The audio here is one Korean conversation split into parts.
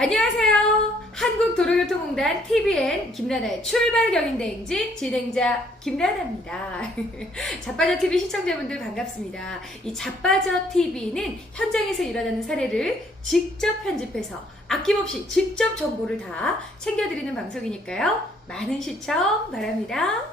안녕하세요. 한국도로교통공단 TVN 김나나의 출발 경인대행진 진행자 김나나입니다. 자빠져 TV 시청자분들 반갑습니다. 이 자빠져 TV는 현장에서 일어나는 사례를 직접 편집해서 아낌없이 직접 정보를 다 챙겨드리는 방송이니까요. 많은 시청 바랍니다.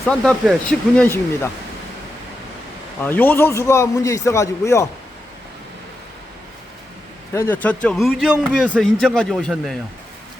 산타페 19년식입니다. 아, 요 소수가 문제 있어가지고요. 현재 저쪽 의정부에서 인천까지 오셨네요.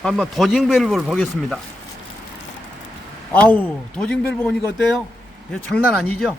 한번 도징벨볼 보겠습니다. 아우 도징벨 보니까 어때요? 이거 장난 아니죠?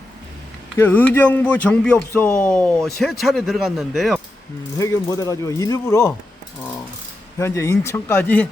그 의정부 정비업소 세 차례 들어갔는데요. 음, 해결 못해가지고 일부러 어, 현재 인천까지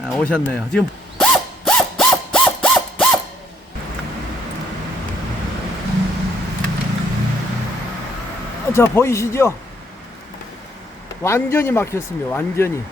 아, 오셨네요. 지금 자 보이시죠? 완전히 막혔습니다. 완전히.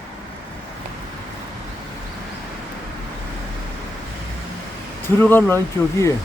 들어가는 안쪽이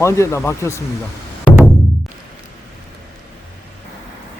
완전히 다 막혔습니다.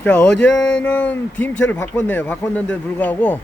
자 어제는 딤체를 바꿨네요. 바꿨는데 불구하고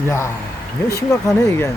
이야 이거 심각하네 이게.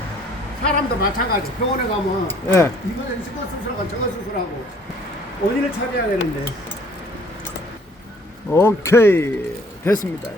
사람도 마찬가지. 병원에 가면 예. 이거는 이거 수술하고 저거 수술하고 어디를 찾아야 되는데 오케이 됐습니다.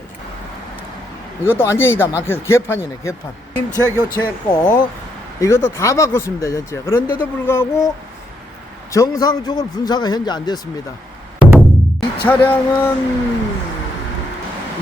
이것도 완전히 다 막혀서 개판이네 개판. 임체 교체했고 이것도 다 바꿨습니다 전체. 그런데도 불구하고 정상적으로 분사가 현재 안 됐습니다. 이 차량은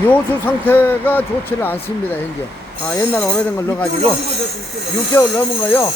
요수 상태가 좋지를 않습니다 현재. 아 옛날 오래된 걸 넣어가지고 6개월 넘은 거요?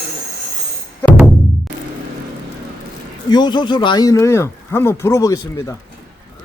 요소수 라인을 한번 불어보겠습니다.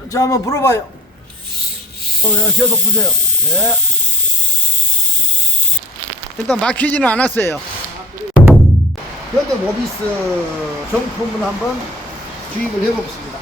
자, 한번 불어봐요. 어, 그냥 계속 부세요. 예. 일단 막히지는 않았어요. 현대 모비스 정품을 한번 주입을 해보겠습니다.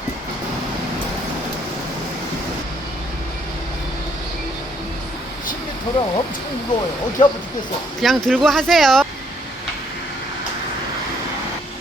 (10m라) 엄청 무거워요 어깨 아파 죽겠어 그냥 들고 하세요.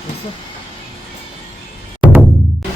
됐어?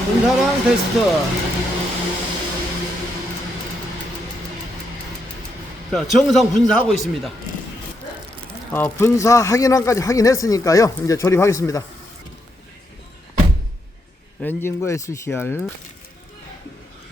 분사랑 테스트. 자, 정상 분사하고 있습니다. 어, 분사 확인함까지 확인했으니까요. 이제 조립하겠습니다. 엔진과 SCR.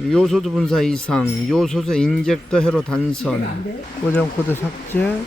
요소수 분사 이상, 요소수 인젝터 회로 단선, 고정 코드 삭제.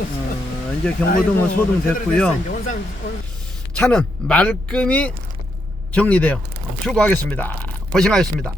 어, 이제 경고등은 소등됐고요. 원상 차는 말끔히 정리되어 출고하겠습니다. 고생하셨습니다.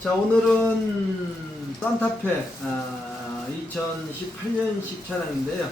자 오늘은 산타페 아, 2018년식 차량인데요.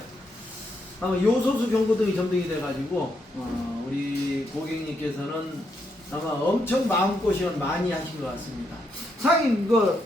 아마 요소수 경고등이 점등이 돼가지고 어, 우리 고객님께서는 아마 엄청 마음고생을 많이 하신 것 같습니다. 상임 그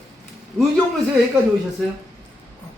의정부에서 여기까지 오셨어요?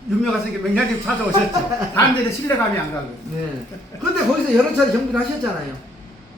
유명한 생겨 맥락이 찾아오셨죠. 다른 데는 신뢰감이 안 가거든요. 네. 근데 거기서 여러 차례 정비를 하셨잖아요.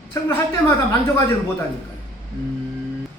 청구할 때마다 만족하지는 못하니까요. 음,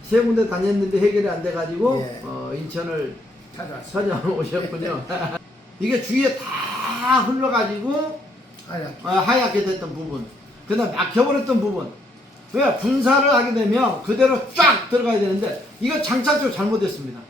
세 군데 다녔는데 해결이 안 돼가지고 예. 어, 인천을 찾아왔어요. 찾아오셨군요. 이게 주위에 다 흘러가지고 하얗게. 어, 하얗게 됐던 부분, 그다음 막혀버렸던 부분. 왜 분사를 하게 되면 그대로 쫙 들어가야 되는데 이거 장착도 잘못했습니다.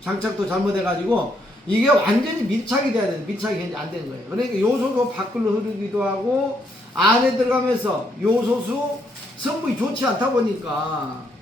장착도 잘못해가지고 이게 완전히 밀착이 돼야 되는 밀착이 현재 안된 거예요. 그러니까 요소도 밖으로 흐르기도 하고 안에 들어가면서 요소수 성분이 좋지 않다 보니까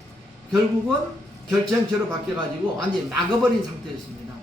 결국은 결정체로 바뀌어가지고 완전히 막아버린 상태였습니다.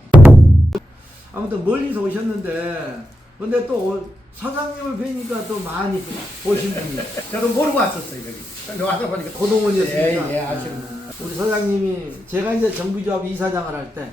아무튼 멀리서 오셨는데 근데 또 사장님을 뵈니까 또 많이 보신 분이 저도 모르고 왔었어요, 여기. 와서 보니까 고동원이었습니다. 예, 예, 아시는 아, 우리 사장님이 제가 이제 정비조합 이사장을 할 때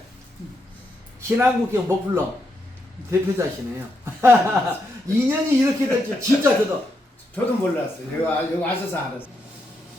신한국경 목플러 대표자시네요. 2년이 이렇게 될지 진짜 저도 저도 몰랐어요. 여기, 와- 여기 와서서 알았어요.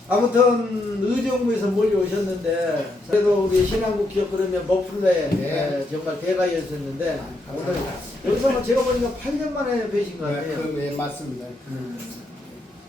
아무튼 의정부에서 멀리 오셨는데 그래도 우리 신한국 기업 그러면 머플러에 네. 예, 정말 대가였었는데 아, 오늘 감사합니다. 여기서 제가 보니까 8년 만에 뵈신 것 네, 같아요. 그, 예, 맞습니다. 음,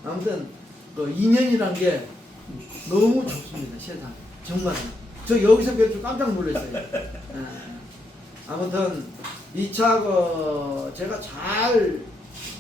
아무튼 그 인연이란 게 너무 좋습니다 세상 정말 저 여기서 뵐줄 깜짝 놀랐어요. 예. 아무튼 이차 그 제가 잘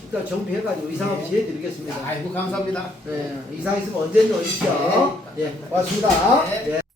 일단 정비해가지고 이상 없이 네. 해드리겠습니다. 아이고, 감사합니다. 네, 이상 있으면 언제든 오십시오. 예, 고맙습니다. 네. 예.